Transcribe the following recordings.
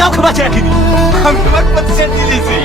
কাউকে বাঁচে রাখিনি। আমি তোমার প্রতিশোধ দিয়েছি।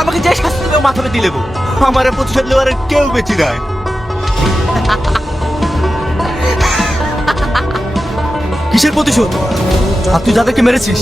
আমাকে যে শাস্তি দেবে মাথাবে দিয়ে দেবো, আমার প্রতিশোধ নেওয়ার কেউ বেঁচে নাই। কিসের প্রতিশোধ? আর তুই যাদেরকে মেরেছিস,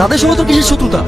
তাদের সঙ্গে তো কিসের শত্রুতা?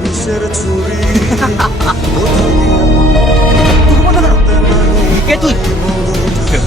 কে তুই?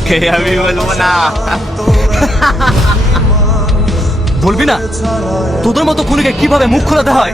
কে আমি বলব না? বলবি না? তোদের মতো খুনিকে কীভাবে মুখ খোলাতে হয়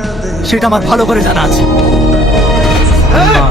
সেটা আমার ভালো করে জানা আছে। হ্যাঁ।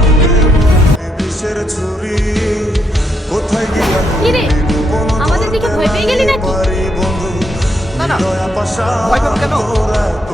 আমাদের দিকে ভয় পেয়ে গেলি নাকি? না না। ভয় পাবো কেন?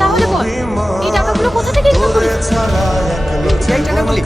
তাহলে বল এই টাকাগুলো কোথা থেকে ইনকাম করিস এই টাকাগুলি?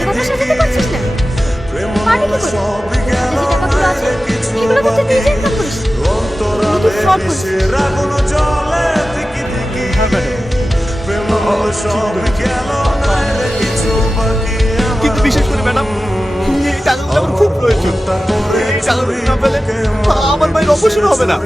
কথা সাজাতে পারছিস না? পারি কি করে? এগুলো তো নিজে ইনকাম করিস তুই ফ্রড করিস। কিন্তু বিশেষ করে ম্যাডাম এই টাকাগুলো আমার খুব প্রয়োজন। এই টাকাগুলো না পেলে আমার মায়ের অপারেশন হবে না।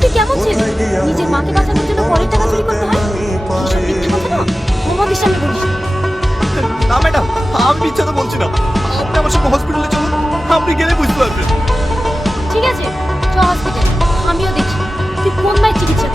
তুই কেমন ছিলি? নিজের মাকে বাঁচানোর জন্য পরের টাকা চুরি করতে হয়? এসব মিথ্যা কথা না? মোহাম্মদের সামনে বলিস। না ম্যাডাম আমি মিথ্যা তো বলছি না। আপনি আমার সঙ্গে হসপিটালে চলুন আপনি গেলে বুঝতে পারবেন। ঠিক আছে? চ হসপিটাল আমিও দেখি তুই কোন মায়ের চিকিৎসা?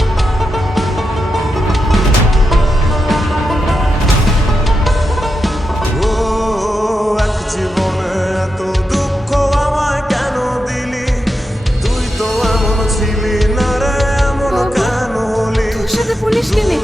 পুলিশ কেনে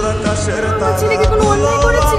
আমার ছেলে কোনো অন্যায় করেছে?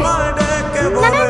না না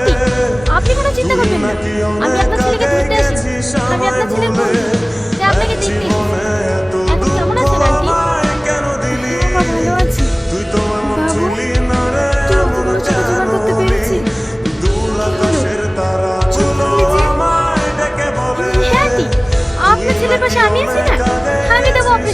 আপনি কোনো চিন্তা করবেন না। আমি আপনার ছেলেকে ধরতে আসি আমি আপনার ছেলের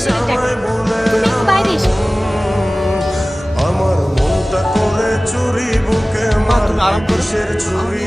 তুমি একটু বাইরে এসো? আমার মনটা করে চুরি বুকে আমার তুমি ছুরি করো। কিসের চুরি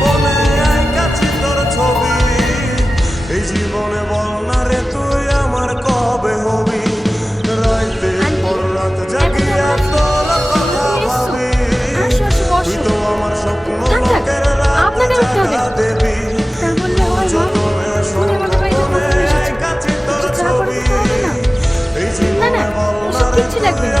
ওসব কিচ্ছু লাগবে না।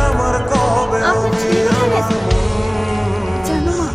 আমার ছেলে কোথায় গেছে জানো মা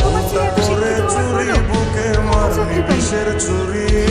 তোমার ছেলে এত শিক্ষিত হওয়ার পরেও চাকরি।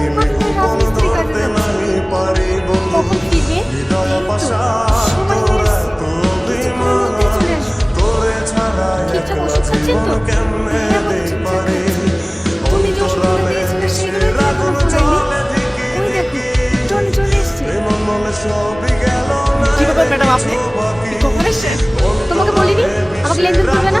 তোমাকে বলিনি? আমাকে লেনদেন করবে না?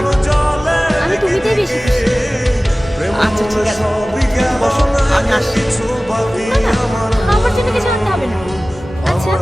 আমি তুমিতেই বেশি আচ্ছা ঠিক আছে। আমার জন্য কিছু আনতে হবে না। আচ্ছা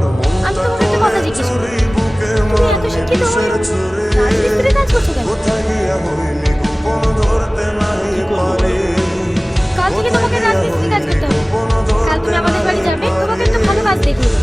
আমি তোমাকে একটা কথা জিজ্ঞেস তুমি এত শিক্ষিত হয়ে কাজ করছ কেন? কাল থেকে তোমাকে রাজমিস্ত্রি কাজ করতে হবে। কাল তুমি আমাদের বাড়ি যাবে, তোমাকে একটা ভালো কাজ দেখিয়ে দেবো।